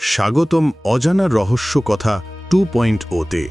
স্বাগতম অজানা রহস্য কথা টু পয়েন্ট ওতে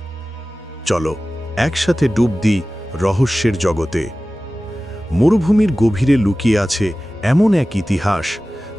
চলো, একসাথে ডুব দিই রহস্যের জগতে। মরুভূমির গভীরে লুকিয়ে আছে এমন এক ইতিহাস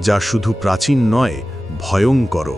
যা শুধু প্রাচীন নয় ভয়ঙ্কর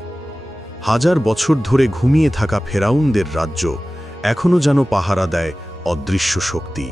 হাজার বছর ধরে ঘুমিয়ে থাকা ফেরাউনদের রাজ্য এখনও যেন পাহারা দেয় অদৃশ্য শক্তি।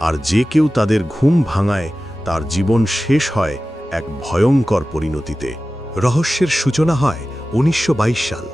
আর যে কেউ তাদের ঘুম ভাঙায়, তার জীবন শেষ হয় এক ভয়ঙ্কর পরিণতিতে। রহস্যের সূচনা হয় উনিশশো বাইশ সাল।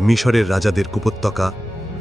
মিশরের রাজাদের কুপত্যকা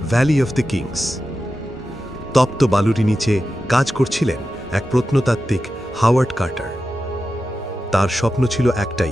ভ্যালি অফ দ্য কিংস তপ্ত বালুরি নিচে কাজ করছিলেন এক প্রত্নতাত্ত্বিক হাওয়ার্ড কার্টার। তার স্বপ্ন ছিল একটাই,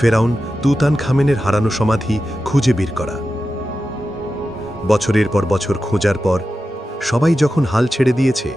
ফেরাউন তুতান খামেনের হারানো সমাধি খুঁজে বের করা। বছরের পর বছর খোঁজার পর সবাই যখন হাল ছেড়ে দিয়েছে,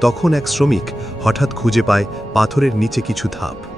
তখন এক শ্রমিক হঠাৎ খুঁজে পায় পাথরের নিচে কিছু ধাপ।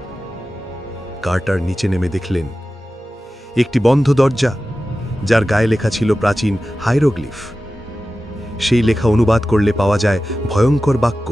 কার্টার নিচে নেমে দেখলেন, একটি বন্ধ দরজা, যার গায়ে লেখা ছিল প্রাচীন হাইরোগ্লিফ। সেই লেখা অনুবাদ করলে পাওয়া যায় ভয়ঙ্কর বাক্য,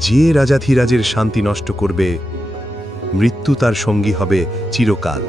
যে রাজাধিরাজের শান্তি নষ্ট করবে, মৃত্যু তার সঙ্গী হবে চিরকাল।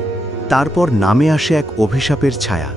তারপর নামে আসে এক অভিশাপের ছায়া।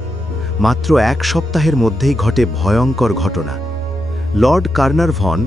মাত্র এক সপ্তাহের মধ্যেই ঘটে ভয়ঙ্কর ঘটনা। লর্ড কার্নার ভন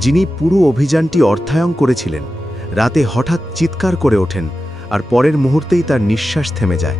যিনি পুরো অভিযানটি অর্থায়ন করেছিলেন রাতে হঠাৎ চিৎকার করে ওঠেন আর পরের মুহূর্তেই তার নিঃশ্বাস থেমে যায়।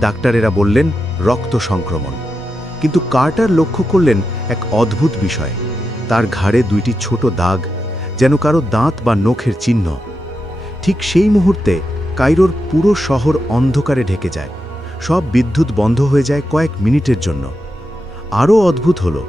ডাক্তারেরা বললেন, রক্ত সংক্রমণ। কিন্তু কার্টার লক্ষ্য করলেন এক অদ্ভুত বিষয়। তার ঘাড়ে দুইটি ছোট দাগ, যেন কারও দাঁত বা নখের চিহ্ন। ঠিক সেই মুহূর্তে কাইরোর পুরো শহর অন্ধকারে ঢেকে যায়। সব বিদ্যুৎ বন্ধ হয়ে যায় কয়েক মিনিটের জন্য। আরও অদ্ভুত হল,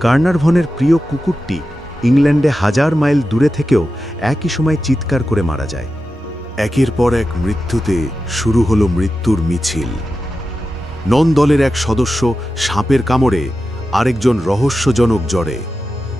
কার্নারভনের প্রিয় কুকুরটি ইংল্যান্ডে হাজার মাইল দূরে থেকেও একই সময় চিৎকার করে মারা যায়। একের পর এক মৃত্যুতে শুরু হলো মৃত্যুর মিছিল। নন দলের এক সদস্য সাপের কামড়ে আরেকজন রহস্যজনক জ্বরে।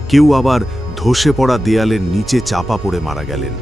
কেউ আবার ধসে পড়া দেয়ালের নিচে চাপা পড়ে মারা গেলেন।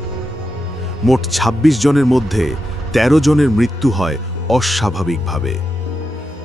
মোট ২৬ জনের মধ্যে ১৩ জনের মৃত্যু হয় অস্বাভাবিকভাবে।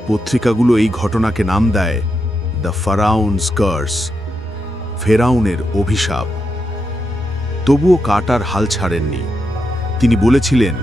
পত্রিকাগুলো এই ঘটনাকে নাম দেয়, দ্য ফারাউন্স কার্স। ফেরাউনের অভিশাপ। তবুও কাটার হাল ছাড়েননি। তিনি বলেছিলেন,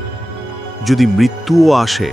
যদি মৃত্যুও আসে,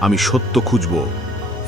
আমি সত্য খুঁজব।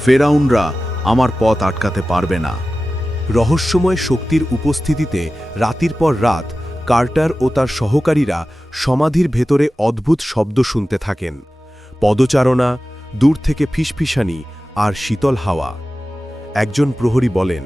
ফেরাউনরা আমার পথ আটকাতে পারবে না। রহস্যময় শক্তির উপস্থিতিতে রাতির পর রাত কার্টার ও তার সহকারীরা সমাধির ভেতরে অদ্ভুত শব্দ শুনতে থাকেন। পদচারণা, দূর থেকে ফিসফিসানি আর শীতল হাওয়া। একজন প্রহরী বলেন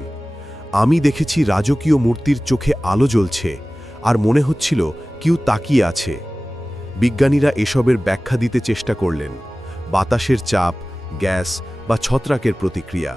আমি দেখেছি রাজকীয় মূর্তির চোখে আলো জ্বলছে আর মনে হচ্ছিল কেউ তাকিয়ে আছে। বিজ্ঞানীরা এসবের ব্যাখ্যা দিতে চেষ্টা করলেন। বাতাসের চাপ, গ্যাস বা ছত্রাকের প্রতিক্রিয়া।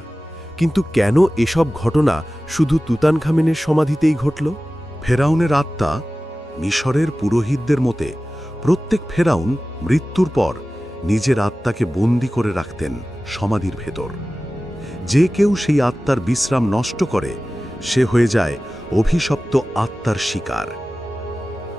কিন্তু কেন এসব ঘটনা শুধু তুতানখামেনের সমাধিতেই ঘটল? ফেরাউনের আত্মা মিশরের পুরোহিতদের মতে প্রত্যেক ফেরাউন মৃত্যুর পর নিজের আত্মাকে বন্দি করে রাখতেন সমাধির ভেতর। যে কেউ সেই আত্মার বিশ্রাম নষ্ট করে, সে হয়ে যায় অভিশপ্ত আত্মার শিকার।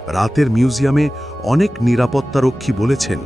রাতের মিউজিয়ামে অনেক নিরাপত্তারক্ষী বলেছেন,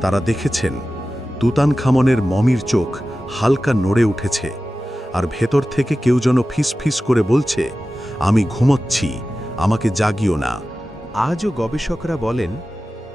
তারা দেখেছেন তুতান খামনের মমির চোখ হালকা নড়ে উঠেছে, আর ভেতর থেকে কেউ যেন ফিসফিস করে বলছে, আমি ঘুমোচ্ছি, আমাকে জাগিও না। আজও গবেষকরা বলেন,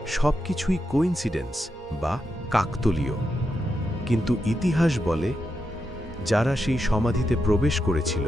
সবকিছুই কোইন্সিডেন্স বা কাকতলীয়। কিন্তু ইতিহাস বলে যারা সেই সমাধিতে প্রবেশ করেছিল,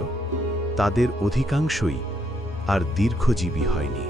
তাদের অধিকাংশই আর দীর্ঘজীবী হয়নি।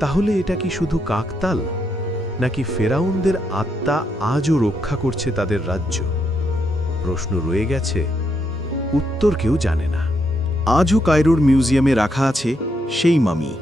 তাহলে এটা কি শুধু কাকতাল, নাকি ফেরাউনদের আত্মা আজও রক্ষা করছে তাদের রাজ্য? প্রশ্ন রয়ে গেছে, উত্তর কেউ জানে না। আজও কায়রোর মিউজিয়ামে রাখা আছে সেই মামি।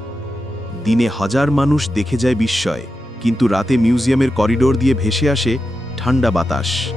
দিনে হাজার মানুষ দেখে যায় বিস্ময়, কিন্তু রাতে মিউজিয়ামের করিডোর দিয়ে ভেসে আসে ঠান্ডা বাতাস।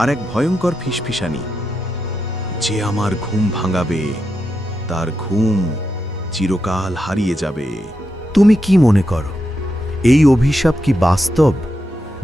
আর এক ভয়ঙ্কর ফিসফিসানি। যে আমার ঘুম ভাঙাবে, তার ঘুম চিরকাল হারিয়ে যাবে। তুমি কি মনে করো, এই অভিশাপ কি বাস্তব,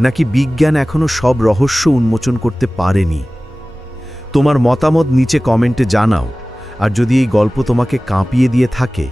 নাকি বিজ্ঞান এখনও সব রহস্য উন্মোচন করতে পারেনি? তোমার মতামত নিচে কমেন্টে জানাও, আর যদি এই গল্প তোমাকে কাঁপিয়ে দিয়ে থাকে,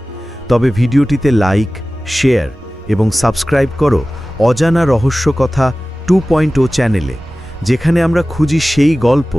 তবে ভিডিওটিতে লাইক, শেয়ার এবং সাবস্ক্রাইব করো অজানা রহস্য কথা টু পয়েন্ট ও চ্যানেলে। যেখানে আমরা খুঁজি সেই গল্প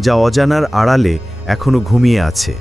যা অজানার আড়ালে এখনও ঘুমিয়ে আছে।